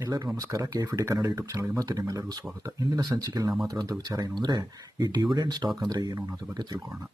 ಎಲ್ಲರಿಗೂ ನಮಸ್ಕಾರ. K F D Kannada YouTube ಚಾನಲ್ಗೆ ಮತ್ತೆ ನಿಮ್ಮೆಲ್ಲರಿಗೂ ಸ್ವಾಗತ. ಇಂದಿನ ಸಂಚಿಕೆಯಲ್ಲಿ ಮಾತ್ರ ಮಾತಾಡುವಂಥ ವಿಚಾರ ಏನು ಅಂದರೆ, ಈ ಡಿವಿಡೆಂಡ್ ಸ್ಟಾಕ್ ಅಂದರೆ ಏನು ಅನ್ನೋದ್ರ ಬಗ್ಗೆ ತಿಳ್ಕೊಳ್ಳೋಣ.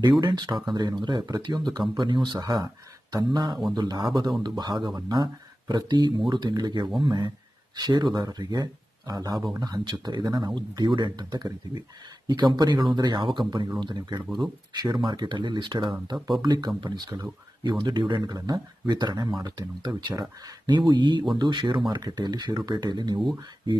ಡಿವಿಡೆಂಡ್ ಸ್ಟಾಕ್ ಅಂದರೆ ಏನು ಅಂದರೆ, ಪ್ರತಿಯೊಂದು ಕಂಪನಿಯೂ ಸಹ ತನ್ನ ಒಂದು ಲಾಭದ ಒಂದು ಭಾಗವನ್ನು ಪ್ರತಿ ಮೂರು ತಿಂಗಳಿಗೆ ಒಮ್ಮೆ ಷೇರುದಾರರಿಗೆ, ಆ, ಲಾಭವನ್ನು ಹಂಚುತ್ತೆ. ಇದನ್ನು ನಾವು ಡಿವಿಡೆಂಟ್ ಅಂತ ಕರಿತೀವಿ. ಈ ಕಂಪನಿಗಳು ಅಂದರೆ ಯಾವ ಕಂಪನಿಗಳು ಅಂತ ನೀವು ಕೇಳ್ಬೋದು? ಶೇರ್ ಮಾರ್ಕೆಟಲ್ಲಿ ಲಿಸ್ಟೆಡ್ ಆದಂಥ ಪಬ್ಲಿಕ್ ಕಂಪನೀಸ್ಗಳು. ಈ ಒಂದು ಡಿವಿಡೆಂಡ್ಗಳನ್ನು ವಿತರಣೆ ಮಾಡುತ್ತೆ ಅನ್ನುವಂಥ ವಿಚಾರ. ನೀವು ಈ ಒಂದು ಷೇರು ಮಾರುಕಟ್ಟೆಯಲ್ಲಿ ಷೇರುಪೇಟೆಯಲ್ಲಿ ನೀವು ಈ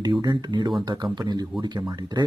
ಡಿವಿಡೆಂಟ್ ನೀಡುವಂಥ ಕಂಪನಿಯಲ್ಲಿ ಹೂಡಿಕೆ ಮಾಡಿದರೆ,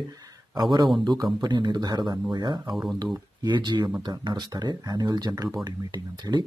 ಅವರ ಒಂದು ಕಂಪನಿಯ ನಿರ್ಧಾರದ ಅನ್ವಯ ಅವರೊಂದು ಎ ಜಿ ಎಂ ಅಂತ ನಡೆಸ್ತಾರೆ ಆನ್ಯುವಲ್ ಜನರಲ್ ಬಾಡಿ ಮೀಟಿಂಗ್ ಅಂತ ಹೇಳಿ.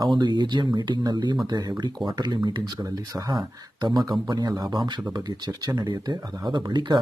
ಆ ಒಂದು ಎ ಜಿ ಎಂ ಮೀಟಿಂಗ್ನಲ್ಲಿ ಮತ್ತು ಎವ್ರಿ ಕ್ವಾರ್ಟರ್ಲಿ ಮೀಟಿಂಗ್ಸ್ಗಳಲ್ಲಿ ಸಹ ತಮ್ಮ ಕಂಪನಿಯ ಲಾಭಾಂಶದ ಬಗ್ಗೆ ಚರ್ಚೆ ನಡೆಯುತ್ತೆ. ಅದಾದ ಬಳಿಕ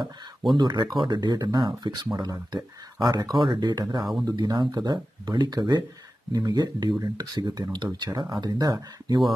ಒಂದು ರೆಕಾರ್ಡ್ ಡೇಟನ್ನು ಫಿಕ್ಸ್ ಮಾಡಲಾಗುತ್ತೆ. ಆ ರೆಕಾರ್ಡ್ ಡೇಟ್ ಅಂದರೆ ಆ ಒಂದು ದಿನಾಂಕದ ಬಳಿಕವೇ ನಿಮಗೆ ಡಿವಿಡೆಂಟ್ ಸಿಗುತ್ತೆ ಅನ್ನುವಂಥ ವಿಚಾರ. ಆದ್ದರಿಂದ ನೀವು ಆ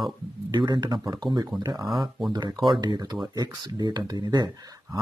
ಡಿವಿಡೆಂಟನ್ನು ಪಡ್ಕೊಬೇಕು ಅಂದರೆ ಆ ಒಂದು ರೆಕಾರ್ಡ್ ಡೇಟ್ ಅಥವಾ ಎಕ್ಸ್ ಡೇಟ್ ಅಂತ ಏನಿದೆ,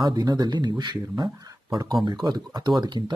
ಆ ದಿನದಲ್ಲಿ ನೀವು ಶೇರ್ನ ಪಡ್ಕೊಬೇಕು. ಅದು ಅಥವಾ ಅದಕ್ಕಿಂತ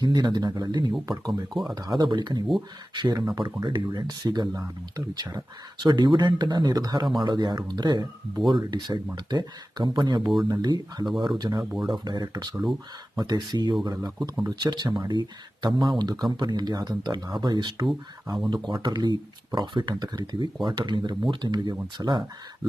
ಹಿಂದಿನ ದಿನಗಳಲ್ಲಿ ನೀವು ಪಡ್ಕೊಬೇಕು. ಅದಾದ ಬಳಿಕ ನೀವು ಶೇರನ್ನು ಪಡ್ಕೊಂಡ್ರೆ ಡಿವಿಡೆಂಟ್ ಸಿಗಲ್ಲ ಅನ್ನುವಂಥ ವಿಚಾರ. ಸೊ ಡಿವಿಡೆಂಟನ್ನು ನಿರ್ಧಾರ ಮಾಡೋದು ಯಾರು ಅಂದರೆ ಬೋರ್ಡ್ ಡಿಸೈಡ್ ಮಾಡುತ್ತೆ. ಕಂಪನಿಯ ಬೋರ್ಡ್ನಲ್ಲಿ ಹಲವಾರು ಜನ ಬೋರ್ಡ್ ಆಫ್ ಡೈರೆಕ್ಟರ್ಸ್ಗಳು ಮತ್ತು ಸಿ ಇಒಗಳೆಲ್ಲ ಕೂತ್ಕೊಂಡು ಚರ್ಚೆ ಮಾಡಿ ತಮ್ಮ ಒಂದು ಕಂಪನಿಯಲ್ಲಿ ಆದಂಥ ಲಾಭ ಎಷ್ಟು? ಆ ಒಂದು ಕ್ವಾರ್ಟರ್ಲಿ ಪ್ರಾಫಿಟ್ ಅಂತ ಕರಿತೀವಿ. ಕ್ವಾರ್ಟರ್ಲಿ ಅಂದರೆ ಮೂರು ತಿಂಗಳಿಗೆ ಒಂದು ಸಲ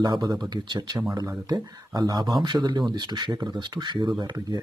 ಲಾಭದ ಬಗ್ಗೆ ಚರ್ಚೆ ಮಾಡಲಾಗುತ್ತೆ. ಆ ಲಾಭಾಂಶದಲ್ಲಿ ಒಂದಿಷ್ಟು ಶೇಕಡದಷ್ಟು ಷೇರುದಾರರಿಗೆ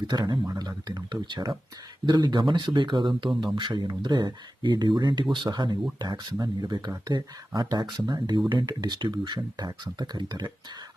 ವಿತರಣೆ ಮಾಡಲಾಗುತ್ತೆ ಅನ್ನುವಂಥ ವಿಚಾರ. ಇದರಲ್ಲಿ ಗಮನಿಸಬೇಕಾದಂಥ ಒಂದು ಅಂಶ ಏನು ಅಂದರೆ, ಈ ಡಿವಿಡೆಂಟಿಗೂ ಸಹ ನೀವು ಟ್ಯಾಕ್ಸನ್ನು ನೀಡಬೇಕಾಗತ್ತೆ. ಆ ಟ್ಯಾಕ್ಸನ್ನು ಡಿವಿಡೆಂಟ್ ಡಿಸ್ಟ್ರಿಬ್ಯೂಷನ್ ಟ್ಯಾಕ್ಸ್ ಅಂತ ಕರೀತಾರೆ.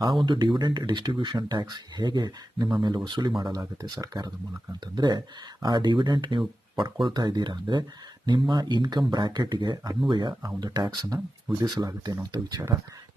ಆ ಒಂದು ಡಿವಿಡೆಂಟ್ ಡಿಸ್ಟ್ರಿಬ್ಯೂಷನ್ ಟ್ಯಾಕ್ಸ್ ಹೇಗೆ ನಿಮ್ಮ ಮೇಲೆ ವಸೂಲಿ ಮಾಡಲಾಗುತ್ತೆ ಸರ್ಕಾರದ ಮೂಲಕ ಅಂತಂದರೆ, ಆ ಡಿವಿಡೆಂಟ್ ನೀವು ಪಡ್ಕೊಳ್ತಾ ಇದ್ದೀರಾ ಅಂದರೆ ನಿಮ್ಮ ಇನ್ಕಮ್ ಬ್ರ್ಯಾಕೆಟ್ಗೆ ಅನ್ವಯ ಆ ಒಂದು ಟ್ಯಾಕ್ಸನ್ನು ವಿಧಿಸಲಾಗುತ್ತೆ ಅನ್ನುವಂಥ ವಿಚಾರ.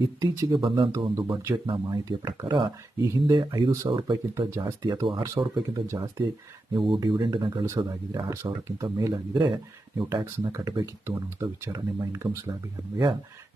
ಇತ್ತೀಚೆಗೆ ಬಂದಂಥ ಒಂದು ಬಡ್ಜೆಟ್ನ ಮಾಹಿತಿಯ ಪ್ರಕಾರ, ಈ ಹಿಂದೆ ಐದು ಸಾವಿರ ರೂಪಾಯಿಗಿಂತ ಜಾಸ್ತಿ ಅಥವಾ ಆರು ಸಾವಿರ ರೂಪಾಯಿಗಿಂತ ಜಾಸ್ತಿ ನೀವು ಡಿವಿಡೆಂಡನ್ನು ಗಳಿಸೋದಾಗಿದ್ದರೆ ಆರು ಸಾವಿರಕ್ಕಿಂತ ಮೇಲಾಗಿದ್ದರೆ ನೀವು ಟ್ಯಾಕ್ಸನ್ನು ಕಟ್ಟಬೇಕಿತ್ತು ಅನ್ನುವಂಥ ವಿಚಾರ, ನಿಮ್ಮ ಇನ್ಕಮ್ ಸ್ಲ್ಯಾಬಿಗೆ ಅನ್ವಯ,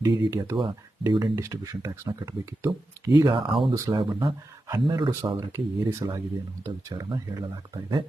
ಡಿ ಡಿ ಟಿ ಅಥವಾ ಡಿವಿಡೆಂಡ್ ಡಿಸ್ಟ್ರಿಬ್ಯೂಷನ್ ಟ್ಯಾಕ್ಸ್ನ ಕಟ್ಟಬೇಕಿತ್ತು ಈಗ ಆ ಒಂದು ಸ್ಲ್ಯಾಬನ್ನು ಹನ್ನೆರಡು ಸಾವಿರಕ್ಕೆ ಏರಿಸಲಾಗಿದೆ ಅನ್ನುವಂಥ ವಿಚಾರನ ಹೇಳಲಾಗ್ತಾ ಇದೆ.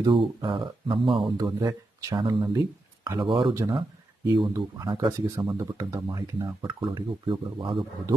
ಇದು ನಮ್ಮ ಒಂದು ಅಂದರೆ ಚಾನಲ್ನಲ್ಲಿ ಹಲವಾರು ಜನ ಈ ಒಂದು ಹಣಕಾಸಿಗೆ ಸಂಬಂಧಪಟ್ಟಂಥ ಮಾಹಿತಿನ ಪಡ್ಕೊಳ್ಳೋರಿಗೆ ಉಪಯೋಗವಾಗಬಹುದು.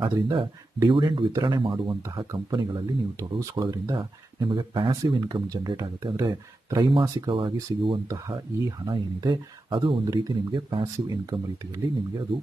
ಆದ್ದರಿಂದ ಡಿವಿಡೆಂಡ್ ವಿತರಣೆ ಮಾಡುವಂತಹ ಕಂಪನಿಗಳಲ್ಲಿ ನೀವು ತೊಡಗಿಸ್ಕೊಳ್ಳೋದ್ರಿಂದ ನಿಮಗೆ ಪ್ಯಾಸಿವ್ ಇನ್ಕಮ್ ಜನರೇಟ್ ಆಗುತ್ತೆ. ಅಂದರೆ ತ್ರೈಮಾಸಿಕವಾಗಿ ಸಿಗುವಂತಹ ಈ ಹಣ ಏನಿದೆ, ಅದು ಒಂದು ರೀತಿ ನಿಮಗೆ ಪ್ಯಾಸಿವ್ ಇನ್ಕಮ್ ರೀತಿಯಲ್ಲಿ ನಿಮಗೆ ಅದು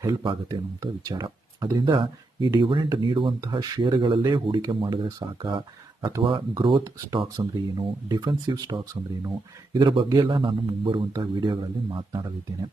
ಹೆಲ್ಪ್ ಆಗುತ್ತೆ ಅನ್ನುವಂಥ ವಿಚಾರ. ಅದರಿಂದ ಈ ಡಿವಿಡೆಂಟ್ ನೀಡುವಂತಹ ಷೇರುಗಳಲ್ಲೇ ಹೂಡಿಕೆ ಮಾಡಿದ್ರೆ ಸಾಕಾ? ಅಥವಾ ಗ್ರೋತ್ ಸ್ಟಾಕ್ಸ್ ಅಂದರೆ ಏನು ಡಿಫೆನ್ಸಿವ್ ಸ್ಟಾಕ್ಸ್ ಅಂದರೆ ಏನು, ಇದರ ಬಗ್ಗೆ ಎಲ್ಲ ನಾನು ಮುಂಬರುವಂಥ ವಿಡಿಯೋಗಳಲ್ಲಿ ಮಾತನಾಡಲಿದ್ದೇನೆ.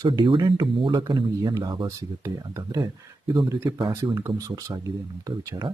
ಸೊ ಡಿವಿಡೆಂಟ್ ಮೂಲಕ ನಿಮಗೆ ಏನು ಲಾಭ ಸಿಗುತ್ತೆ ಅಂತಂದರೆ, ಇದೊಂದು ರೀತಿ ಪ್ಯಾಸಿವ್ ಇನ್ಕಮ್ ಸೋರ್ಸ್ ಆಗಿದೆ ಅನ್ನುವಂಥ ವಿಚಾರ.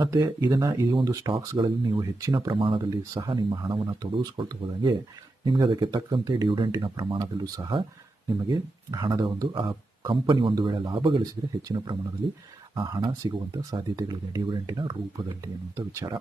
ಮತ್ತು ಇದನ್ನು ಈ ಒಂದು ಸ್ಟಾಕ್ಸ್ಗಳಲ್ಲಿ ನೀವು ಹೆಚ್ಚಿನ ಪ್ರಮಾಣದಲ್ಲಿ ಸಹ ನಿಮ್ಮ ಹಣವನ್ನು ತೊಡಗಿಸ್ಕೊಳ್ತಾ ಹೋದಂಗೆ, ನಿಮಗೆ ಅದಕ್ಕೆ ತಕ್ಕಂತೆ ಡಿವಿಡೆಂಟಿನ ಪ್ರಮಾಣದಲ್ಲೂ ಸಹ ನಿಮಗೆ ಹಣದ ಒಂದು, ಆ ಕಂಪನಿ ಒಂದು ವೇಳೆ ಲಾಭ ಗಳಿಸಿದರೆ ಹೆಚ್ಚಿನ ಪ್ರಮಾಣದಲ್ಲಿ ಆ ಹಣ ಸಿಗುವಂಥ ಸಾಧ್ಯತೆಗಳಿದೆ. ಡಿವಿಡೆಂಟಿನ ರೂಪದಲ್ಲಿ ಅನ್ನುವಂಥ ವಿಚಾರ.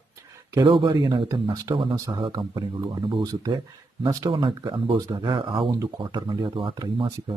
ಕೆಲವು ಬಾರಿ ಏನಾಗುತ್ತೆ, ನಷ್ಟವನ್ನು ಸಹ ಕಂಪನಿಗಳು ಅನುಭವಿಸುತ್ತೆ. ನಷ್ಟವನ್ನು ಅನುಭವಿಸಿದಾಗ ಆ ಒಂದು ಕ್ವಾರ್ಟರ್ನಲ್ಲಿ ಅಥವಾ ಆ ತ್ರೈಮಾಸಿಕ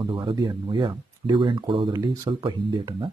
ಒಂದು ವರದಿ ಅನ್ವಯ ಡಿವಿಡೆಂಟ್ ಕೊಡೋದರಲ್ಲಿ ಸ್ವಲ್ಪ ಹಿಂದೇಟನ್ನು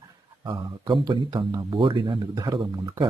ಕಂಪನಿ ತನ್ನ ಬೋರ್ಡಿನ ನಿರ್ಧಾರದ ಮೂಲಕ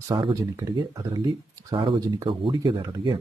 ಸಾರ್ವಜನಿಕರಿಗೆ, ಅದರಲ್ಲಿ ಸಾರ್ವಜನಿಕ ಹೂಡಿಕೆದಾರರಿಗೆ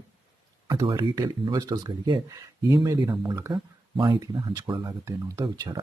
ಅಥವಾ ರಿಟೇಲ್ ಇನ್ವೆಸ್ಟರ್ಸ್ಗಳಿಗೆ ಇಮೇಲಿನ ಮೂಲಕ ಮಾಹಿತಿನ ಹಂಚಿಕೊಳ್ಳಲಾಗುತ್ತೆ ಅನ್ನುವಂಥ ವಿಚಾರ.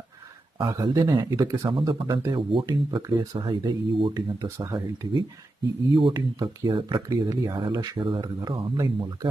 ಹಾಗಲ್ದೇ ಇದಕ್ಕೆ ಸಂಬಂಧಪಟ್ಟಂತೆ ವೋಟಿಂಗ್ ಪ್ರಕ್ರಿಯೆ ಸಹ ಇದೆ. ಇ ವೋಟಿಂಗ್ ಅಂತ ಸಹ ಹೇಳ್ತೀವಿ. ಈ ಇ ವೋಟಿಂಗ್ ಪ್ರಕ್ರಿಯೆ, ಪ್ರಕ್ರಿಯೆಯಲ್ಲಿ ಯಾರೆಲ್ಲ ಷೇರುದಾರರಿದ್ದಾರೋ ಆನ್ಲೈನ್ ಮೂಲಕ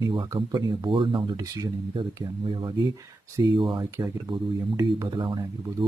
ನೀವು ಆ ಕಂಪನಿಯ ಬೋರ್ಡ್ನ ಒಂದು ಡಿಸಿಷನ್ ಏನಿದೆ ಅದಕ್ಕೆ ಅನ್ವಯವಾಗಿ ಸಿ ಇ ಆಯ್ಕೆ ಆಗಿರ್ಬೋದು ಎಂ ಡಿ ಬದಲಾವಣೆ ಆಗಿರ್ಬೋದು,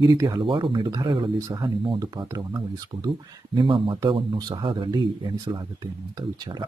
ಈ ರೀತಿ ಹಲವಾರು ನಿರ್ಧಾರಗಳಲ್ಲಿ ಸಹ ನಿಮ್ಮ ಒಂದು ಪಾತ್ರವನ್ನು ವಹಿಸ್ಬೋದು. ನಿಮ್ಮ ಮತವನ್ನು ಸಹ ಅದರಲ್ಲಿ ಎಣಿಸಲಾಗುತ್ತೆ ಅನ್ನುವಂಥ ವಿಚಾರ.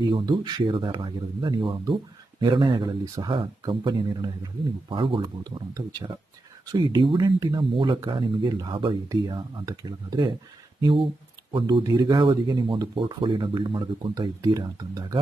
ಈ ಒಂದು ಷೇರುದಾರರಾಗಿರೋದ್ರಿಂದ ನೀವು ಒಂದು ನಿರ್ಣಯಗಳಲ್ಲಿ ಸಹ ಕಂಪನಿಯ ನಿರ್ಣಯಗಳಲ್ಲಿ ನೀವು ಪಾಲ್ಗೊಳ್ಬೋದು ಅನ್ನುವಂಥ ವಿಚಾರ. ಸೊ ಈ ಡಿವಿಡೆಂಟಿನ ಮೂಲಕ ನಿಮಗೆ ಲಾಭ ಇದೆಯಾ ಅಂತ ಕೇಳೋದಾದರೆ, ನೀವು ಒಂದು ದೀರ್ಘಾವಧಿಗೆ ನಿಮ್ಮ ಒಂದು ಪೋರ್ಟ್ಫೋಲಿಯೋನ ಬಿಲ್ಡ್ ಮಾಡಬೇಕು ಅಂತ ಇದ್ದೀರಾ ಅಂತಂದಾಗ,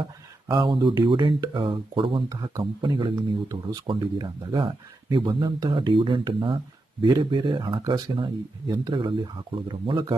ಆ ಒಂದು ಡಿವಿಡೆಂಟ್ ಕೊಡುವಂತಹ ಕಂಪನಿಗಳಲ್ಲಿ ನೀವು ತೊಡಗಿಸ್ಕೊಂಡಿದ್ದೀರಾ ಅಂದಾಗ, ನೀವು ಬಂದಂತಹ ಡಿವಿಡೆಂಟನ್ನು ಬೇರೆ ಬೇರೆ ಹಣಕಾಸಿನ ಯಂತ್ರಗಳಲ್ಲಿ ಹಾಕೊಳ್ಳೋದ್ರ ಮೂಲಕ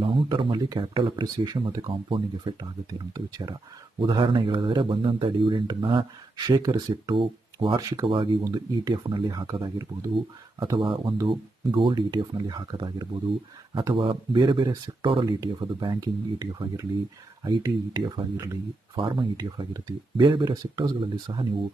ಲಾಂಗ್ ಟರ್ಮಲ್ಲಿ ಕ್ಯಾಪಿಟಲ್ ಅಪ್ರಿಸಿಯೇಷನ್ ಮತ್ತು ಕಾಂಪೌಂಡಿಂಗ್ ಎಫೆಕ್ಟ್ ಆಗುತ್ತೆ ಅನ್ನೋಂಥ ವಿಚಾರ. ಉದಾಹರಣೆಗೆ ಹೇಳಿದ್ರೆ ಬಂದಂಥ ಡಿವಿಡೆಂಟನ್ನು ಶೇಖರಿಸಿಟ್ಟು ವಾರ್ಷಿಕವಾಗಿ ಒಂದು ಇ ಟಿ ಎಫ್ನಲ್ಲಿ ಹಾಕೋದಾಗಿರ್ಬೋದು, ಅಥವಾ ಒಂದು ಗೋಲ್ಡ್ ಇ ಟಿ ಎಫ್ನಲ್ಲಿ ಹಾಕೋದಾಗಿರ್ಬೋದು, ಅಥವಾ ಬೇರೆ ಬೇರೆ ಸೆಕ್ಟೋರಲ್ ಇ ಟಿ ಎಫ್ ಅದು ಬ್ಯಾಂಕಿಂಗ್ ಇ ಟಿ ಎಫ್ ಆಗಿರಲಿ I T E T F ಆಗಿರಲಿ ಫಾರ್ಮಾ ಇ ಟಿ ಎಫ್ ಆಗಿರಲಿ ಬೇರೆ ಬೇರೆ ಸೆಕ್ಟರ್ಸ್ಗಳಲ್ಲಿ ಸಹ ನೀವು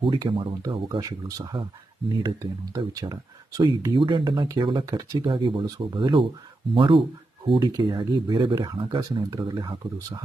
ಹೂಡಿಕೆ ಮಾಡುವಂಥ ಅವಕಾಶಗಳು ಸಹ ನೀಡುತ್ತೆ ಅನ್ನುವಂಥ ವಿಚಾರ. ಸೊ ಈ ಡಿವಿಡೆಂಡನ್ನು ಕೇವಲ ಖರ್ಚಿಗಾಗಿ ಬಳಸುವ ಬದಲು ಮರು ಹೂಡಿಕೆಯಾಗಿ ಬೇರೆ ಬೇರೆ ಹಣಕಾಸಿನ ಯಂತ್ರದಲ್ಲಿ ಹಾಕೋದು ಸಹ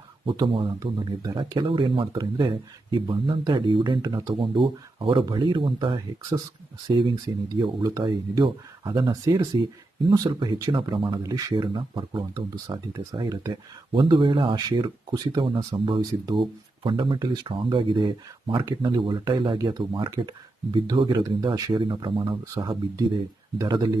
ಉತ್ತಮವಾದಂಥ ಒಂದು ನಿರ್ಧಾರ. ಕೆಲವರು ಏನು ಮಾಡ್ತಾರೆ ಅಂದರೆ, ಈ ಬಂದಂಥ ಡಿವಿಡೆಂಟನ್ನು ತಗೊಂಡು ಅವರ ಬಳಿ ಇರುವಂತಹ ಎಕ್ಸಸ್ ಸೇವಿಂಗ್ಸ್ ಏನಿದೆಯೋ, ಉಳಿತಾಯ ಏನಿದೆಯೋ, ಅದನ್ನು ಸೇರಿಸಿ ಇನ್ನೂ ಸ್ವಲ್ಪ ಹೆಚ್ಚಿನ ಪ್ರಮಾಣದಲ್ಲಿ ಶೇರನ್ನು ಪಡ್ಕೊಳ್ಳುವಂಥ ಒಂದು ಸಾಧ್ಯತೆ ಸಹ ಇರುತ್ತೆ. ಒಂದು ವೇಳೆ ಆ ಶೇರ್ ಕುಸಿತವನ್ನು ಸಂಭವಿಸಿದ್ದು ಫಂಡಮೆಂಟಲಿ ಸ್ಟ್ರಾಂಗ್ ಆಗಿದೆ ಮಾರ್ಕೆಟ್ನಲ್ಲಿ ಒಲಟೈಲ್ ಆಗಿ ಅಥವಾ ಮಾರ್ಕೆಟ್ ಬಿದ್ದೋಗಿರೋದ್ರಿಂದ ಶೇರಿನ ಪ್ರಮಾಣ ಸಹ ಬಿದ್ದಿದೆ, ದರದಲ್ಲಿ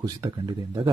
ಕುಸಿತ ಕಂಡಿದೆ ಎಂದಾಗ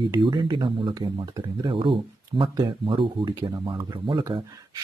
ಈ ಡಿವಿಡೆಂಟಿನ ಮೂಲಕ ಏನು ಮಾಡ್ತಾರೆ ಅಂದರೆ ಅವರು ಮತ್ತೆ ಮರು ಹೂಡಿಕೆಯನ್ನು ಮಾಡೋದ್ರ ಮೂಲಕ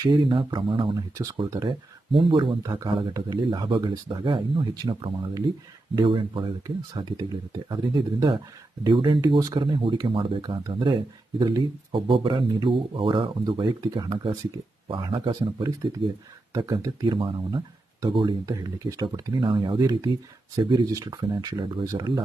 ಷೇರಿನ ಪ್ರಮಾಣವನ್ನು ಹೆಚ್ಚಿಸ್ಕೊಳ್ತಾರೆ. ಮುಂಬರುವಂತಹ ಕಾಲಘಟ್ಟದಲ್ಲಿ ಲಾಭ ಗಳಿಸಿದಾಗ ಇನ್ನೂ ಹೆಚ್ಚಿನ ಪ್ರಮಾಣದಲ್ಲಿ ಡಿವಿಡೆಂಟ್ ಪಡೆಯೋದಕ್ಕೆ ಸಾಧ್ಯತೆಗಳಿರುತ್ತೆ. ಅದರಿಂದ ಇದರಿಂದ ಡಿವಿಡೆಂಟಿಗೋಸ್ಕರನೇ ಹೂಡಿಕೆ ಮಾಡಬೇಕಾ ಅಂತಂದರೆ ಇದರಲ್ಲಿ ಒಬ್ಬೊಬ್ಬರ ನಿಲುವು, ಅವರ ಒಂದು ವೈಯಕ್ತಿಕ ಹಣಕಾಸಿಗೆ, ಹಣಕಾಸಿನ ಪರಿಸ್ಥಿತಿಗೆ ತಕ್ಕಂತೆ ತೀರ್ಮಾನವನ್ನು ತಗೊಳ್ಳಿ ಅಂತ ಹೇಳಲಿಕ್ಕೆ ಇಷ್ಟಪಡ್ತೀನಿ. ನಾನು ಯಾವುದೇ ರೀತಿ ಸೆಬಿ ರಿಜಿಸ್ಟರ್ಡ್ ಫೈನಾನ್ಷಿಯಲ್ ಅಡ್ವೈಸರ್ ಅಲ್ಲ.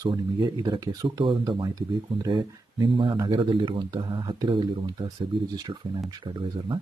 ಸೊ ನಿಮಗೆ ಇದಕ್ಕೆ ಸೂಕ್ತವಾದಂಥ ಮಾಹಿತಿ ಬೇಕು ಅಂದರೆ ನಿಮ್ಮ ನಗರದಲ್ಲಿರುವಂತಹ, ಹತ್ತಿರದಲ್ಲಿರುವಂತಹ ಸೆಬಿ ರಿಜಿಸ್ಟರ್ಡ್ ಫೈನಾನ್ಷಿಯಲ್ ಅಡ್ವೈಸರ್ನ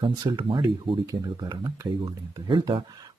ಕನ್ಸಲ್ಟ್ ಮಾಡಿ ಹೂಡಿಕೆ ನಿರ್ಧಾರನ ಕೈಗೊಳ್ಳಿ ಅಂತ ಹೇಳ್ತಾ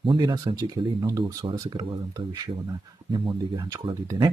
ಮುಂದಿನ ಸಂಚಿಕೆಯಲ್ಲಿ ಇನ್ನೊಂದು ಸ್ವಾರಸ್ಯಕರವಾದಂಥ ವಿಷಯವನ್ನು ನಿಮ್ಮೊಂದಿಗೆ ಹಂಚಿಕೊಳ್ಳಲಿದ್ದೇನೆ.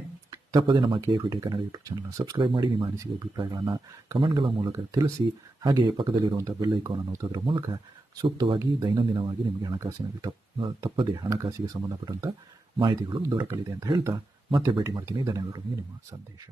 ತಪ್ಪದೆ ನಮ್ಮ K F D Kannada YouTube ಚಾನಲ್ನ ಸಬ್ಸ್ಕ್ರೈಬ್ ಮಾಡಿ, ನಿಮ್ಮ ಅನಿಸಿಕೆ, ಅಭಿಪ್ರಾಯಗಳನ್ನು ಕಮೆಂಟ್ಗಳ ಮೂಲಕ ತಿಳಿಸಿ ಹಾಗೆ ಪಕ್ಕದಲ್ಲಿರುವಂಥ ಬೆಲ್ ಐಕಾನನ್ನು ಒತ್ತೋದ್ರ ಮೂಲಕ ಸೂಕ್ತವಾಗಿ ದೈನಂದಿನವಾಗಿ ನಿಮಗೆ ಹಣಕಾಸಿನ ತಪ್ಪ, ತಪ್ಪದೆ ಹಣಕಾಸಿಗೆ ಸಂಬಂಧಪಟ್ಟಂಥ ಮಾಹಿತಿಗಳು ದೊರಕಲಿದೆ ಅಂತ ಹೇಳ್ತಾ ಮತ್ತೆ ಭೇಟಿ ಮಾಡ್ತೀನಿ. ಧನ್ಯವಾದಗಳೊಂದಿಗೆ ನಿಮ್ಮ ಸಂದೇಶ.